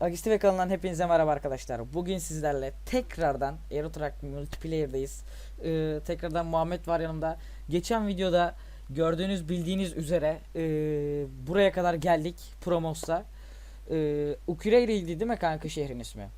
Agisti ve kanalından hepinize merhaba arkadaşlar. Bugün sizlerle tekrardan Aerotrack Multiplayer'dayız. Ee, tekrardan Muhammed var yanımda. Geçen videoda gördüğünüz bildiğiniz üzere ee, buraya kadar geldik Promos'ta. Ee, Ukureyri'ydi değil mi kanka şehrin ismi?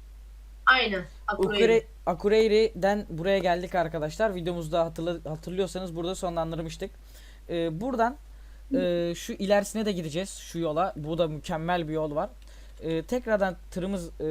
Aynen. Akureyri. Akureyri'den buraya geldik arkadaşlar. Videomuzda hatırla, hatırlıyorsanız burada sonlandırmıştık. Ee, buradan e, şu ilerisine de gideceğiz şu yola. Bu da mükemmel bir yol var. Ee, tekrardan tırımız e,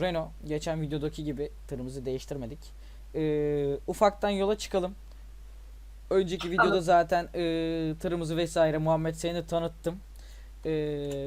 Renault. Geçen videodaki gibi tırımızı değiştirmedik. Ee, ufaktan yola çıkalım. Önceki videoda zaten e, tırımızı vesaire Muhammed seni tanıttım. Ee,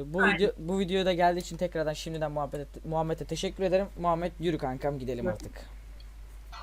bu Aynen. video bu videoya da geldiği için tekrardan şimdiden Muhammed'e Muhammed'e teşekkür ederim. Muhammed yürü kankam gidelim artık.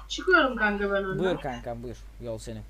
Çıkıyorum kanka ben önden. Buyur kankam buyur. Yol senin.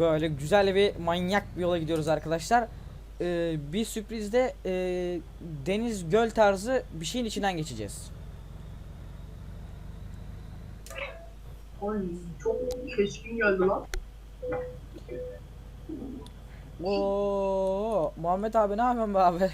Böyle güzel bir manyak bir yola gidiyoruz arkadaşlar. Ee, bir sürprizde e, deniz göl tarzı bir şeyin içinden geçeceğiz. Ay çok keskin geldi lan. Oo, Muhammed abi ne yapıyorsun be abi?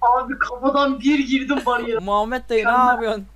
Abi kafadan bir girdim bariyere. Muhammed dayı ne yapıyorsun?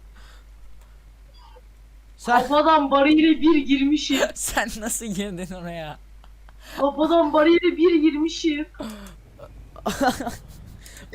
Sen Kafadan bariyere bir girmişim. sen nasıl girdin oraya? Kafadan bariyere bir girmişim.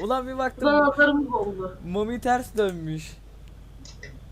Ulan bir Burada baktım nazarımız oldu. Mami ters dönmüş.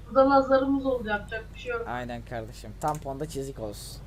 Burada nazarımız oldu yapacak bir şey yok. Aynen kardeşim. Tamponda çizik olsun.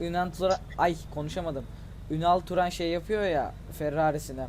Ünal Turan ay konuşamadım. Ünal Turan şey yapıyor ya Ferrari'sine.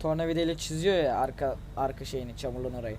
Tornavidayla çiziyor ya arka arka şeyini çamurluğun orayı.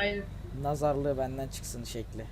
Aynen. Nazarlığı benden çıksın şekli.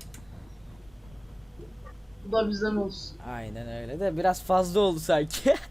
Bu da bizden olsun. Aynen öyle de biraz fazla oldu sanki.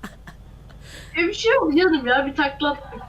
E bir şey yok canım ya bir takla attık.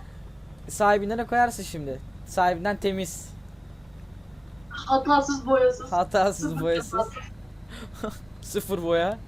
Sahibinden de koyarsın şimdi. Sahibinden temiz. Hatasız boyasız. Hatasız Sıfır boyasız. Sıfır boya.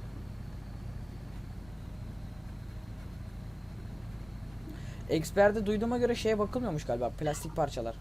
Expert'te duyduğuma göre şeye bakılmıyormuş galiba plastik parçalar.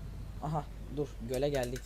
Aha dur göle geldik.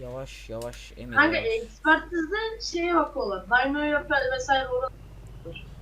Yavaş yavaş Emir. Kanka yavaş. ekspertizde şeye bakıyorlar. Dyno'ya vesaire orada.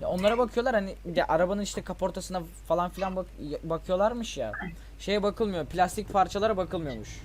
Ya onlara bakıyorlar hani de arabanın işte kaportasına falan filan bak bakıyorlarmış ya. Şeye bakılmıyor plastik parçalara bakılmıyormuş.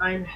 Aynen.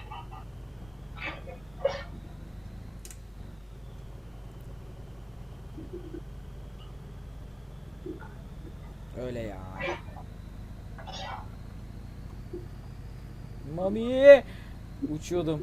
Öyle ya. Mami uçuyordum.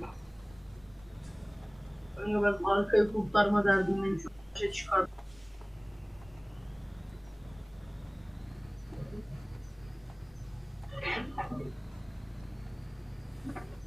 Kanka ben arkayı kurtarma derdinden çok şey çıkardım.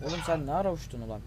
Oğlum sen ne ara uçtun ulan?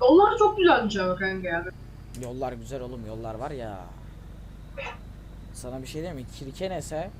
Yollar çok güzelmiş ama kanka ya. Yollar güzel oğlum yollar var ya. Sana bir şey diyeyim mi? Kirkenese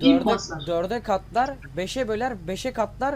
dörde, basar. dörde katlar, beşe böler, beşe katlar,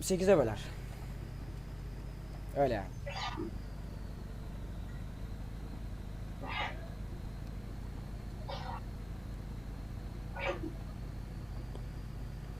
sekize böler. Öyle yani.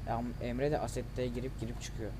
Ya Emre de Aset'te girip girip çıkıyor.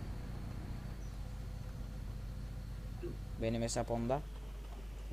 Benim hesap onda.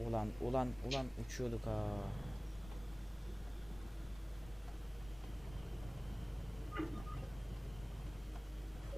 Ulan ulan ulan uçuyorduk ha.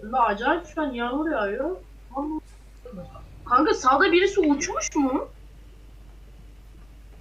Ve acayip şu an yağmur yağıyor. Kanka sağda birisi uçmuş mu?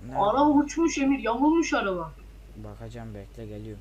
Ne? Araba uçmuş Emir, yamulmuş araba. Bakacağım bekle geliyor.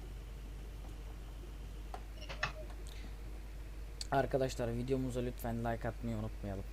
Arkadaşlar videomuza lütfen like atmayı unutmayalım.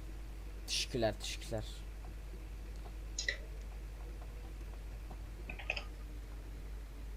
Teşekkürler teşekkürler.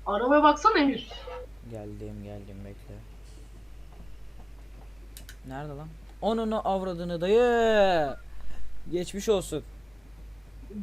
Arabaya baksana Emir. Geldim geldim bekle. Nerede lan? Onunu avradını dayı. Geçmiş olsun.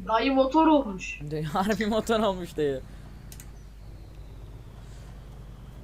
Dayı motor olmuş. Dayı harbi motor olmuş dayı.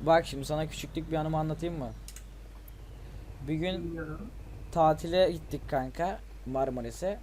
Bak şimdi sana küçüklük bir anımı anlatayım mı? Bir gün tatile gittik kanka Marmaris'e.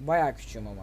Bayağı küçüğüm ama.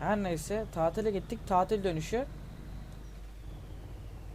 Her neyse tatile gittik. Tatil dönüşü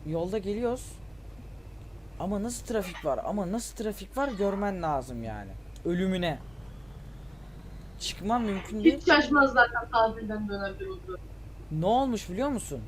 yolda geliyoruz. Ama nasıl trafik var? Ama nasıl trafik var görmen lazım yani. Ölümüne. Çıkmam mümkün değil. Hiç şaşmaz zaten tatilden oturuyor. Ne olmuş biliyor musun?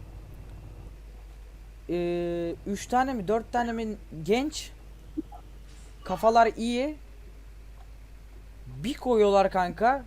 Ee, üç tane mi dört tane mi genç kafalar iyi bir koyuyorlar kanka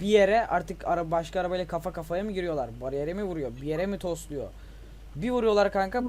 bir yere artık ara, başka arabayla kafa kafaya mı giriyorlar bariyere mi vuruyor bir yere mi tosluyor bir vuruyorlar kanka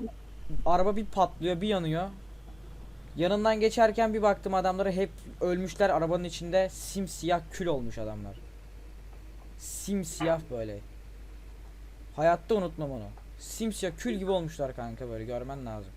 araba bir patlıyor bir yanıyor yanından geçerken bir baktım adamları hep ölmüşler arabanın içinde simsiyah kül olmuş adamlar simsiyah böyle Hayatta unutmam onu. Simsiyah kül gibi olmuşlar kanka böyle görmen lazım.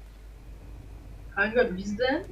Kanka biz de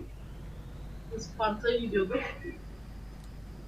Isparta'ya gidiyorduk.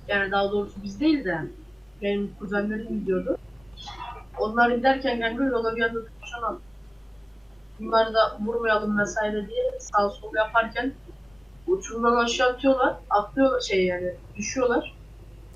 Yani daha doğrusu biz değil de benim kuzenlerim gidiyordu. Onlar giderken kanka yola bir anda tutuşan. Bunları da vurmayalım vesaire diye sağ sol yaparken uçurumdan aşağı atıyorlar. Atlıyorlar şey yani düşüyorlar.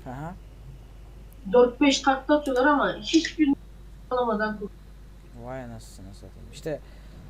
Aha. 4-5 takla atıyorlar ama hiçbirini alamadan. Vay anasını satayım. İşte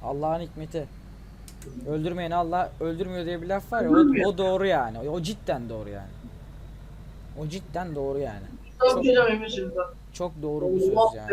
Allah'ın hikmeti. Öldürmeyen Allah öldürmüyor diye bir laf var ya o, o doğru yani. O cidden doğru yani. O cidden doğru yani. Çok Çok- doğru bir söz yani.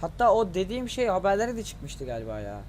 Hatta o dediğim şey haberlere de çıkmıştı galiba ya.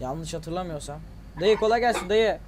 Yanlış hatırlamıyorsam. Dayı kolay gelsin dayı.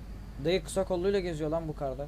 Dayı kısa kolluyla geziyor lan bu karda.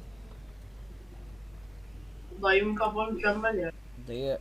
Dayımın kafa mükemmel ya. Dayı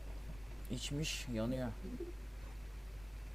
içmiş yanıyor.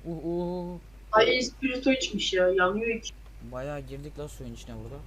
Uh, uh. Dayı espirito içmiş ya. Yanıyor iki. Bayağı girdik la suyun içine burada.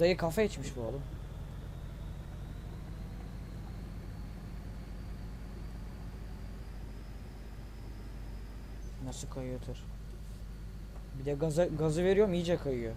Dayı kafe içmiş bu oğlum. Nasıl kayıyor tır? Bir de gaza, gazı veriyorum iyice kayıyor.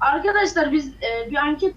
Arkadaşlar biz e, bir anket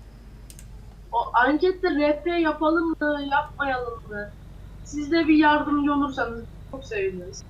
o ankette RP yapalım mı, yapmayalım mı? Siz de bir yardımcı olursanız çok seviniriz.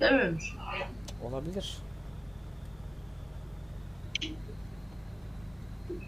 Dememiş. Olabilir.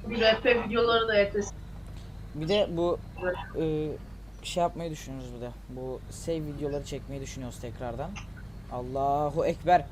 Bir RP videoları da ETS. Bir de bu e, şey yapmayı düşünüyoruz bir de. Bu save videoları çekmeyi düşünüyoruz tekrardan. Allahu ekber.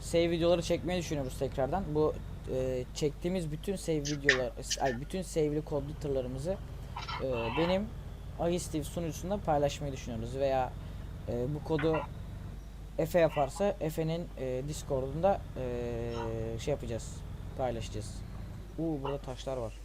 Save videoları çekmeyi düşünüyoruz tekrardan. Bu e, çektiğimiz bütün save videolar, ay bütün save'li kodlu tırlarımızı e, benim Ahistiv sunucusunda paylaşmayı düşünüyoruz veya e, bu kodu Efe yaparsa Efe'nin e, Discord'unda e, şey yapacağız. Paylaşacağız. Uuu burada taşlar var.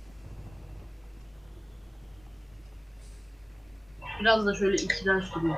Biraz da şöyle ikiden sürüyor.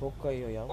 Çok kayıyor ya.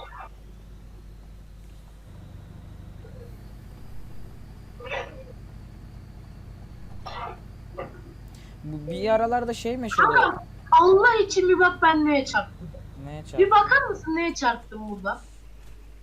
Bu bir aralarda şey meşhur. Kanka Allah için bir bak ben neye çarptım. Neye Bir çarptın? bakar mısın neye çarptım burada?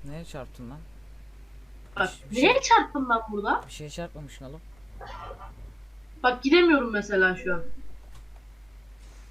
Neye çarptın lan? Bak Bir şey- neye çarptım ben burada? Bir şeye çarpmamışsın oğlum. Bak gidemiyorum mesela şu an.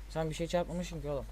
Sen bir şey çarpmamışsın ki oğlum.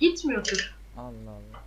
Gitmiyor tır. Allah Allah.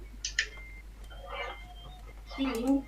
Bildiğin.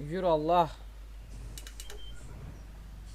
Yürü Allah.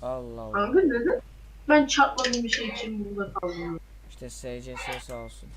Allah Allah. Kanka neden? Ben çarpmadığım bir şey için burada kaldım. İşte SCS sağ olsun.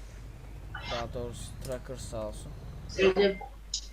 Daha doğrusu Tracker sağ olsun. Recep.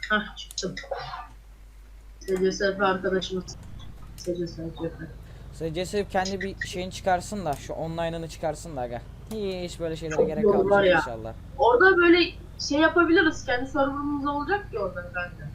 Hah çıktım. SCSF arkadaşımız. SCSF. SCS kendi bir şeyini çıkarsın da şu online'ını çıkarsın da aga. Hiç böyle şeylere Çok gerek var kalmayacak ya. inşallah. Orada böyle şey yapabiliriz. Kendi serverımız olacak ki orada kanka.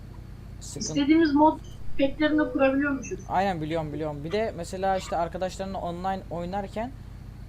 Sıkıntı İstediğimiz mod peklerini de kurabiliyormuşuz. Aynen biliyorum biliyorum. Bir de mesela işte arkadaşlarınla online oynarken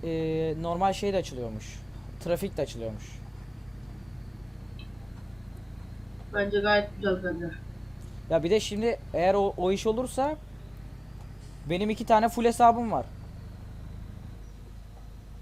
eee, normal şey de açılıyormuş. Trafik de açılıyormuş. Bence gayet güzel bence. Ya bir de şimdi eğer o, o iş olursa benim iki tane full hesabım var.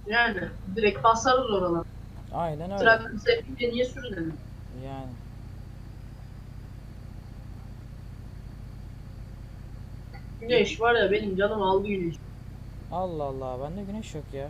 Yani direkt basarız oralar. Aynen öyle. Trakı sepince niye sürünelim? Yani. Güneş var ya benim canım aldı güneş. Allah Allah bende güneş yok ya.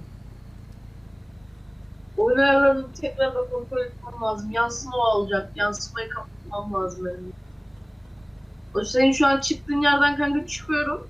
Oyun ayarlarını tekrar da kontrol etmem lazım. Yansıma olacak. Yansımayı kapatmam lazım benim. O senin şu an çıktığın yerden kanka çıkıyorum.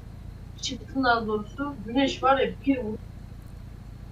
Çıktın daha doğrusu. Güneş var ya bir vur.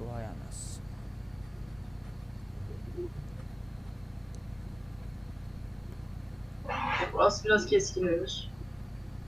Vay anasını. Burası biraz keskin verir.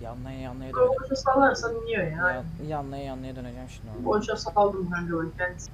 Yanlaya yanlaya döneceğim. Boşa sallarsan iniyor ya. Yan, yanlaya yanlaya döneceğim şimdi. Boşa saldım kanka ben kendisi.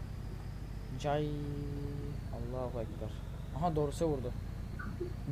Cay. Allahu ekber. Aha doğrusu vurdu.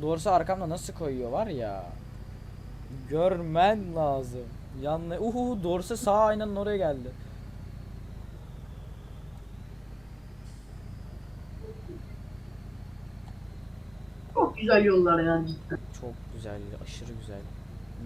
Doğrusu arkamda nasıl koyuyor var ya. Görmen lazım. Yanlaya. Uhu doğrusu sağ aynen oraya geldi. Çok güzel yollar yani cidden. Çok güzel, aşırı güzel.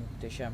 Muhteşem.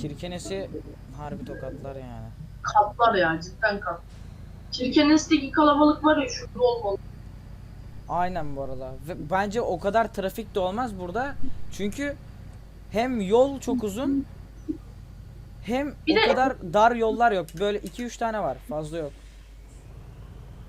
Kirkenesi harbi tokatlar yani. Katlar ya cidden kat. Kirkenes'teki kalabalık var ya şurada olmalı. Aynen bu arada. Ve bence o kadar trafik de olmaz burada. Çünkü hem yol çok uzun hem Bir o de- kadar dar yollar yok. Böyle 2-3 tane var. Fazla yok.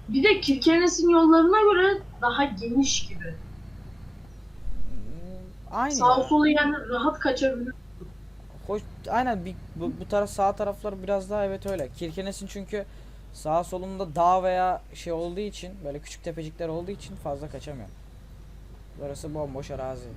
Bir de Kirkenes'in yollarına göre daha geniş gibi. Hmm, Aynı Sağ ya. sola yani rahat kaçabilir. Hoş, aynen bir, bu, bu taraf sağ taraflar biraz daha evet öyle. Kirkenes'in çünkü sağ solunda dağ veya şey olduğu için böyle küçük tepecikler olduğu için fazla kaçamıyor. Burası bomboş arazi.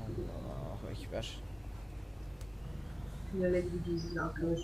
Allahu Ekber. Nereye gideceğiz ya arkadaş.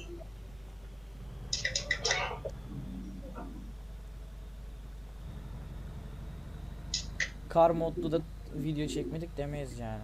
Kar modlu da video çekmedik demeyiz yani.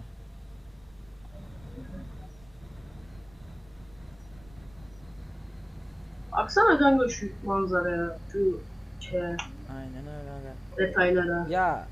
Baksana kanka şu manzaraya, şu şeye, Aynen öyle öyle. detaylara. Ya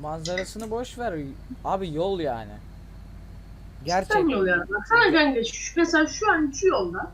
manzarasını boş ver. Abi yol yani. Gerçek Gerçek. yol yani. Baksana kanka şu, mesela şu an şu yolda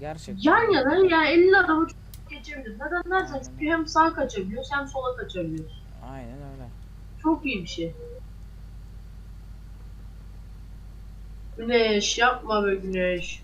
gerçek. yan yana yani 50 araba çok geçebilir. Neden dersen çünkü hem sağa kaçabiliyoruz hem sola kaçabiliyoruz. Aynen öyle. Çok iyi bir şey. Güneş yapma be güneş.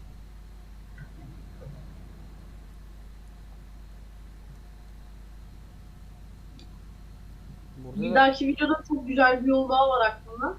Burada Bir da dahaki videoda çok güzel bir yol daha var aklımda.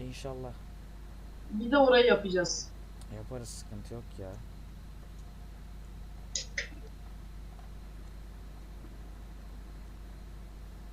inşallah Bir de orayı yapacağız. yaparız sıkıntı yok ya.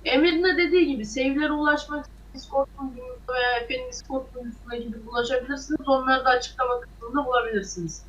Emre'nin de dediği gibi save'lere ulaşmak Discord sunucumuzda veya Efe'nin Discord sunucusuna gidip ulaşabilirsiniz. Onları da açıklama kısmında bulabilirsiniz.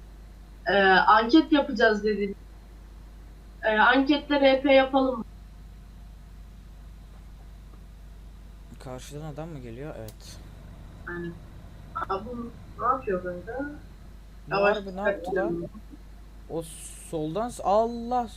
Ee, anket yapacağız dedi. Ee, ankette RP yapalım. Karşıdan adam mı geliyor? Evet. Yani, Aa, bu ne yapıyor kanka? Ne harbi ne yaptı lan? O soldan Allah.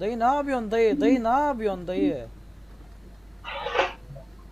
Dayı ne yapıyorsun dayı? Dayı ne yapıyorsun dayı?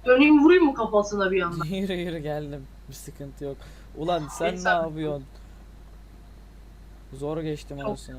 Döneyim vurayım mı kafasına bir anda? yürü yürü geldim. Bir sıkıntı yok. Ulan sen ne Neyse. yapıyorsun? Zor geçtim anasını.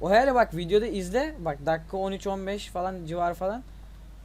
O hele bak videoda izle. Bak dakika 13-15 falan civar falan.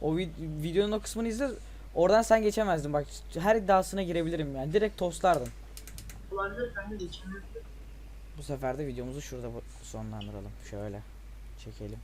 O vid- videonun o kısmını izle. Oradan sen geçemezdin bak. Her iddiasına girebilirim yani. Direkt tostlardın. Olabilir kanka geçemiyor. Bu sefer de videomuzu şurada bu- sonlandıralım. Şöyle çekelim.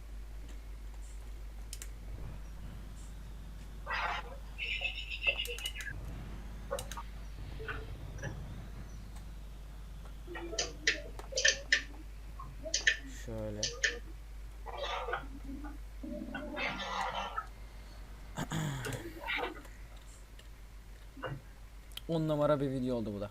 10 numara bir video oldu bu da.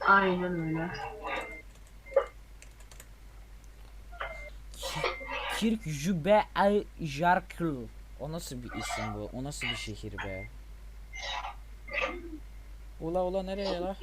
Aynen öyle. Kirk Jube Al Jarkl. O nasıl bir isim bu? O nasıl bir şehir be? Ula ula nereye la?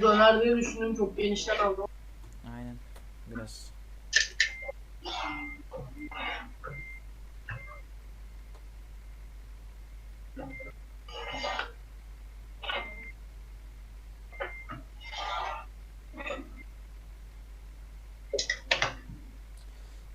Döner diye düşündüm çok genişten aldım. Aynen. Biraz.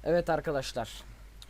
Evet arkadaşlar.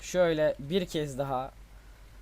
şöyle bir kez daha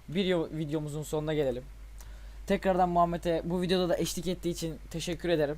bir videomuzun sonuna gelelim. Tekrardan Muhammed'e bu videoda da eşlik ettiği için teşekkür ederim.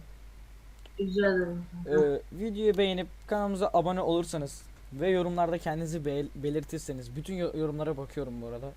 Rica ederim. Ee, videoyu beğenip kanalımıza abone olursanız ve yorumlarda kendinizi bel- belirtirseniz bütün yo- yorumlara bakıyorum bu arada.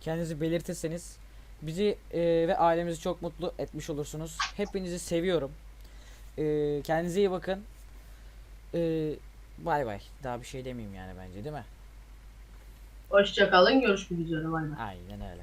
Kendinizi belirtirseniz bizi e, ve ailemizi çok mutlu etmiş olursunuz. Hepinizi seviyorum. Ee, kendinize iyi bakın. Ee, bay bay. Daha bir şey demeyeyim yani bence değil mi? Hoşçakalın. Görüşmek üzere. Bay bay. Aynen öyle.